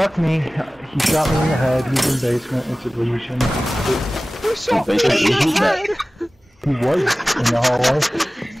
Fuck me. He shot me in the head. He's in basement. It's a delusion. Who shot me in the who's head? He was in the hallway.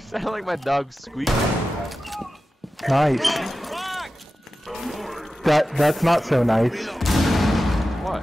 Sound like my dog squeaking. Nice. That that's not so nice. What?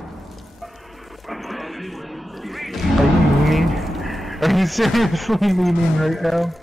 Are you memeing? Are you seriously memeing right now?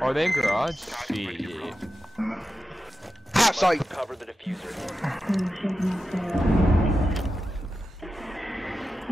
Are they in garage? Shit. Half site. Cover the defuser.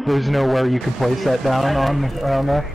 There's nowhere you can place that down on around there.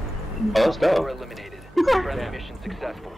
Oh, let's go. eliminated. Friendly mission successful.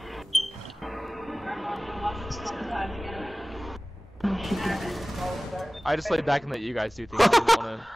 I just laid back and let you guys do things. I didn't wanna...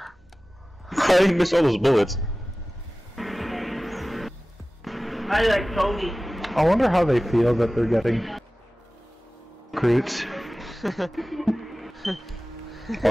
I didn't miss all those bullets. I like Tony. I wonder how they feel that they're getting recruits. On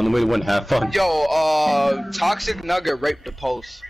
the way to win, have fun. Yo, uh, Toxic Nugget raped the post.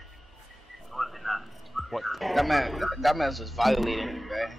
What? That man, that man was violating him, man.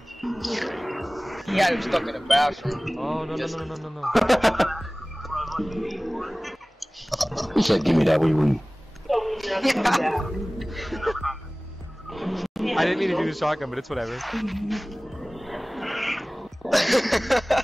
He had him stuck in the bathroom. Oh, no, no, no, no, no, no, no. He said, give me that wee wee. I didn't mean to do the shotgun, but it's whatever.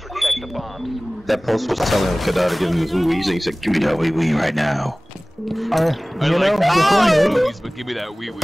Protect the bombs. That post was telling Kadar to give him his wee and he said, give me that wee wee right now. I, I you know, like the thing is, booze, but give me that wee wee.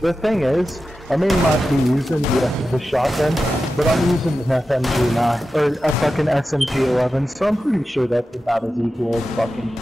the thing is, I may not be using the, the shotgun, but I'm using an FMG9 or a fucking SMG11, so I'm pretty sure that's about as equal as fucking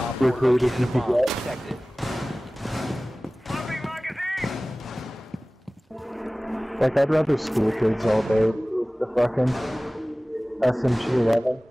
Op four recruit as located you a could bomb. get. Protect it. Like, I'd rather school kids all day with the fucking SMG11.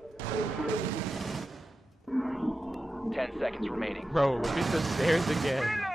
Ten seconds remaining. Bro, look at the stairs again.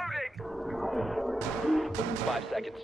Five seconds.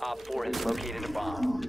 Op 4 has located a bomb.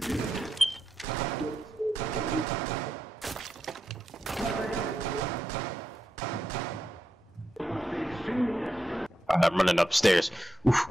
I'm running upstairs. Oof.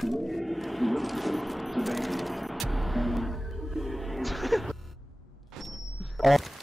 oh.